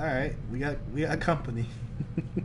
Alright, we got we got company.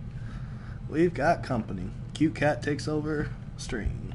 We've got company. Cute cat takes over stream.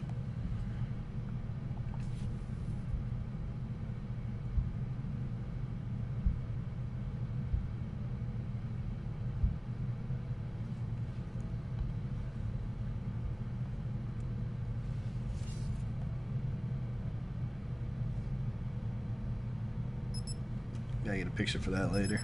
Gotta get a picture for that later.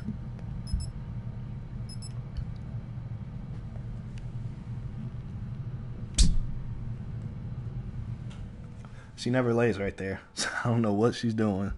She never lays right there. So I don't know what she's doing.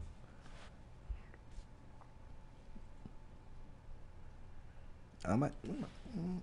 I might. Mm,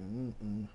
mm, mm,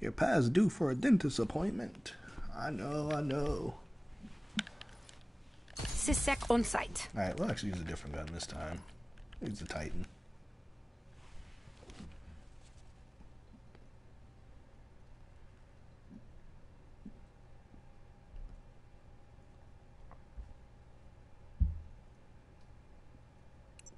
Your past due for a dentist appointment. I know, I know. Sysec on site. Alright, we'll actually use a different gun this time. Use the Titan.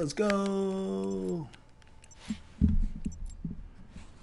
Let's go.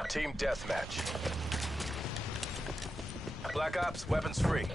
Team deathmatch. Black Ops, weapons free.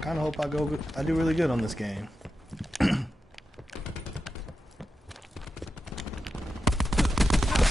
Kind of hope I go. I do really good on this game.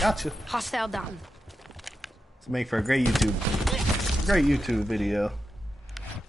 gotcha. Hostile down. Make for a great YouTube, great YouTube video.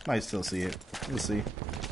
Might still see it. We'll see.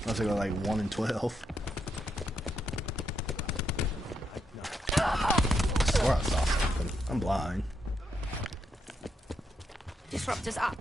Unless I go like one and twelve. I swear I saw something. I'm blind. Disruptors up.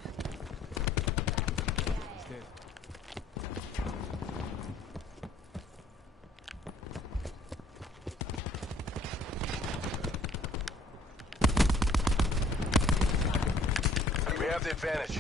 Advantage.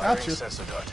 Gotcha. Firing sensor dart.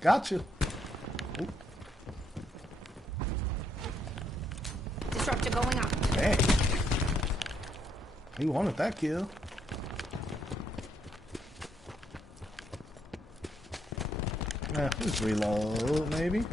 Gotcha. Disruptor going up. Dang. He wanted that kill. Yeah, just reload maybe.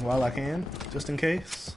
While I can, just in case.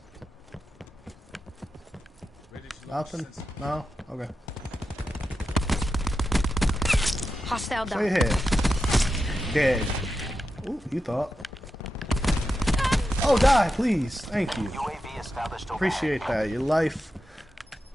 Nothing? No? Okay. Hostile down. Straight ahead. Dead. Ooh, you thought. Oh, die, please. Thank you. Appreciate that. Your life,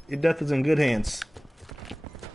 your death is in good hands.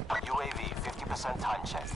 UAV 50% time check.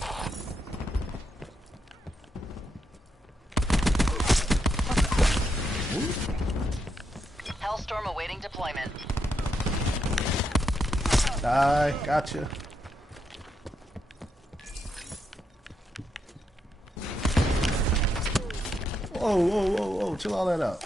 Hellstorm awaiting deployment. Die. Gotcha. Whoa, whoa, whoa, whoa. Chill all that out.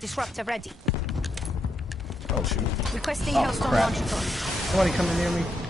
Disruptor ready. Oh, shoot. Requesting Oh, Hellstorm crap. launcher drone. Somebody coming near me.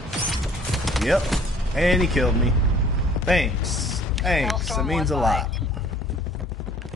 Yep. And he killed me. Thanks. Thanks. It means a lot.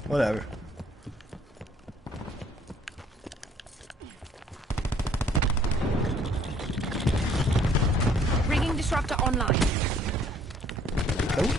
Whatever. Bringing disruptor online. Oh.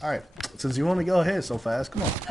Alright, since you want to go ahead so fast, come on.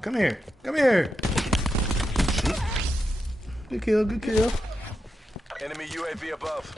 Come here. Come here. Shoot. Good kill, good kill. Enemy UAV above.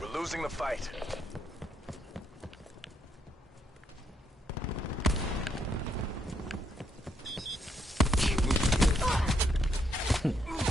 We're losing the fight.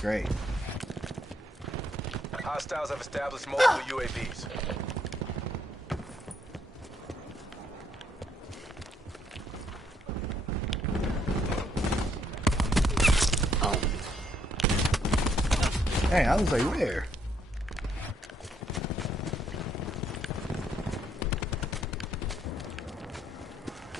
Great. Hostiles have established multiple UAVs. Dang, I was like, where?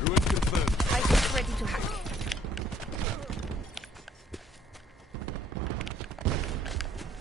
Ruin ready to hack.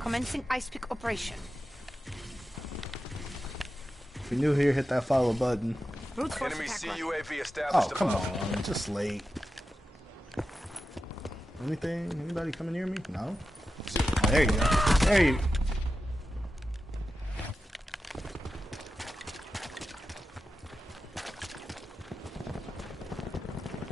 Commencing ice pick operation. If you're new here, hit that follow button. Enemy CUAV established Oh, come on. Just late. Anything? Anybody coming near me? No? Oh, there you go. There you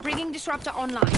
Bringing disruptor online.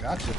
Gotcha.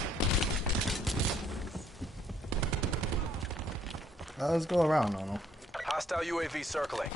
Uh, let's go around on them. Hostile UAV circling.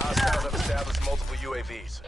Hostiles have established multiple UAVs.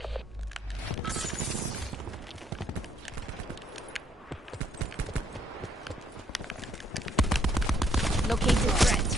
Located threat.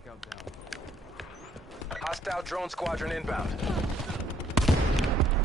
Scout down. Hostile drone squadron inbound.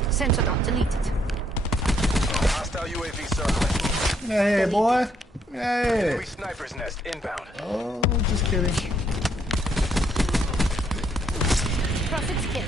Sensor dart deleted. Hostile UAV circling. Hey, boy. Hey. Enemy sniper's nest inbound. Oh, just kidding. Profits kill.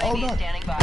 Oh, UAV no. standing by.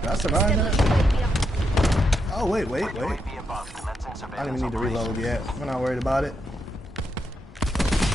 Did I survive Stable that? UAV up. Oh, wait, wait, wait. UAV above. Commencing I surveillance don't even need to reload yet. We're not worried about it.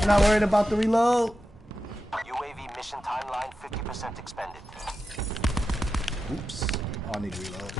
We're not worried about the reload. UAV mission timeline 50% expended. Oops. Oh, I need to reload.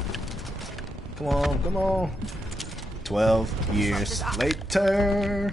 Come on, come on. 12 years later.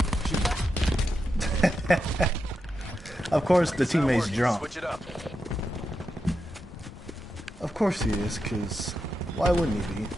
of course, the teammate's drunk. Switch it up. Of course he is, because why wouldn't he be?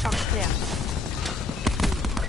Shock.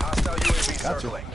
Hostile UAV Gotcha. circling.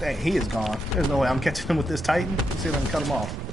Dang, he is gone. There's no way I'm catching him with this Titan. Let's see if I can cut him off.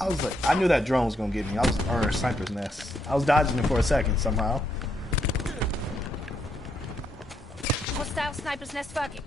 I was like, I knew that drone was gonna get me. I was, or a sniper's nest. I was dodging it for a second somehow. Hostile sniper's nest working.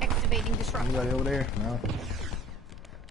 Activating disruptor. Anybody over there? No.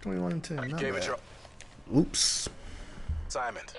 21 and 10. Not Gave it bad. Oops. assignment.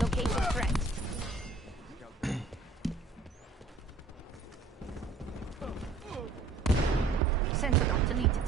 Located threat. Sensor deleted.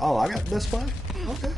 Oh, I got this one? Okay.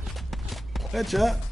Headshot.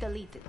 Deleted.